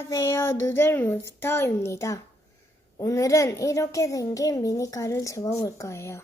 안녕하세요. 누들몬스터입니다. 오늘은 이렇게 생긴 미니카를 접어볼 거예요.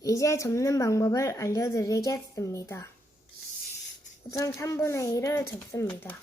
이제 접는 방법을 알려드리겠습니다. 우선 3분의 1을 접습니다.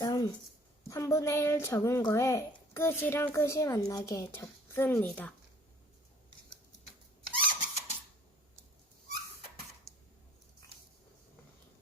다음 3분의 1 접은 거에 끝이랑 끝이 만나게 접습니다.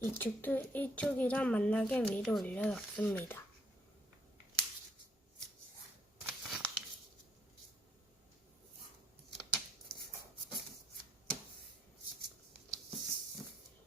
이쪽도 이쪽이랑 만나게 위로 올려놨습니다.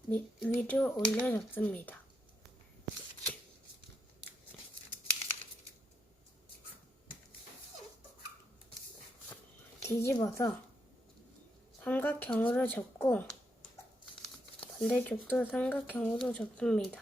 위, 위로 올려줬습니다. 뒤집어서 삼각형으로 접고 반대쪽도 삼각형으로 접습니다.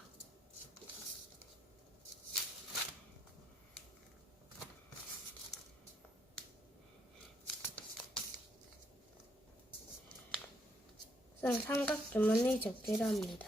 삼각 주머니 접기를 합니다.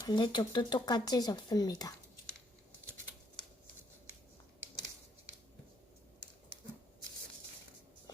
반대쪽도 똑같이 접습니다.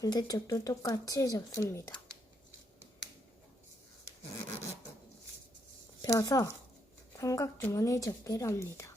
반대쪽도 똑같이 접습니다. 펴서 삼각 주머니 접기를 합니다.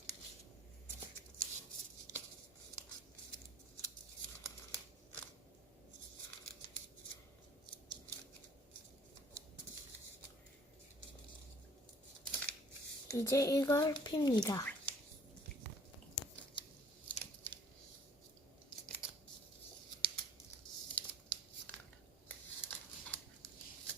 이제 이걸 핍니다.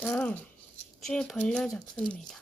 다음 줄 벌려 잡습니다.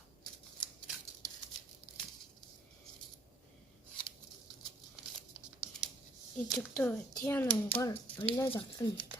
이쪽도 튀어나온 걸 벌려 잡습니다.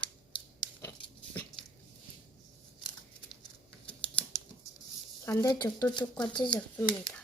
반대쪽도 똑같이 잡습니다.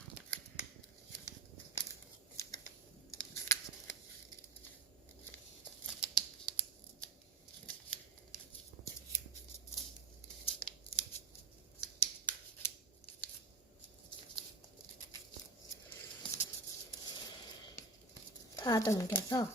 다 넘겨서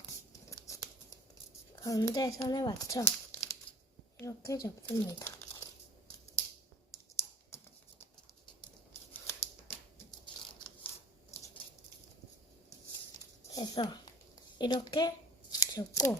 가운데 선에 맞춰 이렇게 접습니다. 해서 이렇게 접고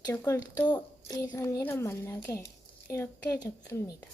이쪽을 또 이 선이랑 만나게 이렇게 접습니다.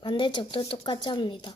반대쪽도 똑같이 합니다.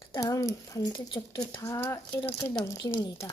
그 다음 반대쪽도 다 이렇게 넘깁니다.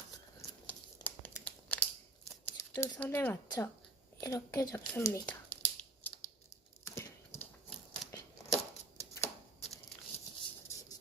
이쪽도 선에 맞춰 이렇게 접습니다.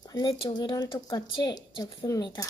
반대쪽이랑 똑같이 접습니다.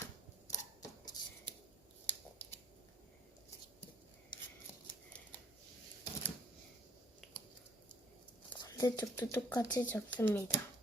반대쪽도 똑같이 접습니다.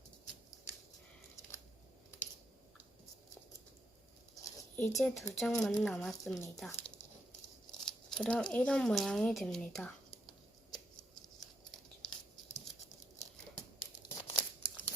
이제 두 장만 남았습니다. 그럼 이런 모양이 됩니다.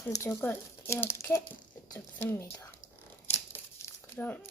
한쪽을 이렇게 접습니다. 그럼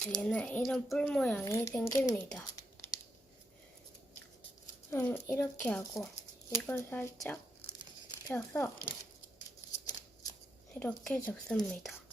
뒤에는 이런 뿔 모양이 생깁니다. 그럼 이렇게 하고 이걸 살짝 펴서 이렇게 접습니다.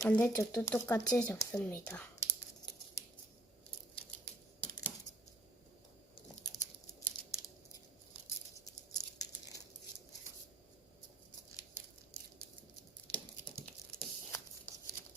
반대쪽도 똑같이 접습니다.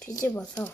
뒤집어서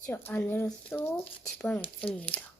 저 안으로 쏙 집어넣습니다.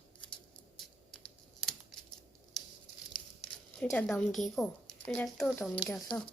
혼자 넘기고 혼자 또 넘겨서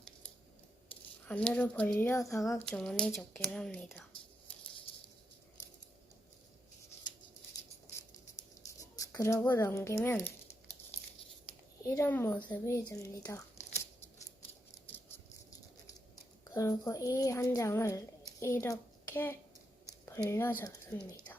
안으로 벌려 사각 주머니 접기를 합니다. 그러고 넘기면 이런 모습이 됩니다. 그리고 이 한 장을 이렇게 벌려 접습니다.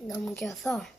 넘겨서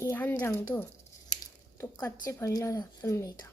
이 한 장도 똑같이 벌려 접습니다.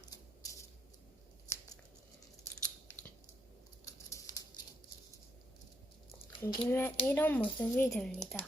넘기면 이런 모습이 됩니다.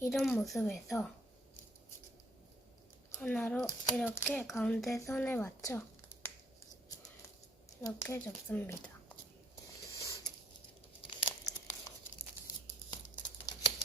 이런 모습에서 하나로 이렇게 가운데 선에 맞춰 이렇게 접습니다.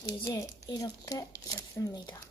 이제 이렇게 접습니다.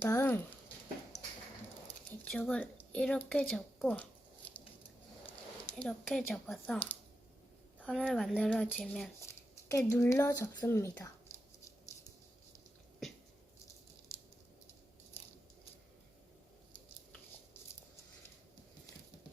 그 다음 이쪽을 이렇게 접고 이렇게 접어서 선을 만들어주면 이렇게 눌러 접습니다.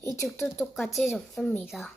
이쪽도 똑같이 접습니다.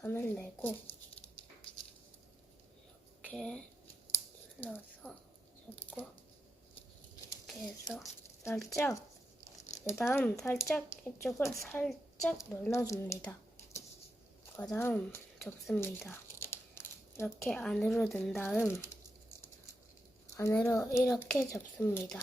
선을 내고 이렇게 눌러 서 접고 이렇게 해서 살짝 그 다음 살짝 이쪽을 살짝 눌러줍니다. 그 다음 접습니다. 이렇게 안으로 넣은 다음 안으로 이렇게 접습니다.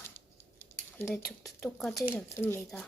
반대쪽도 똑같이 접습니다.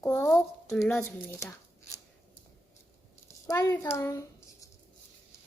꼭 눌러줍니다. 완성!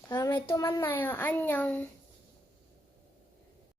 다음에 또 만나요. 안녕!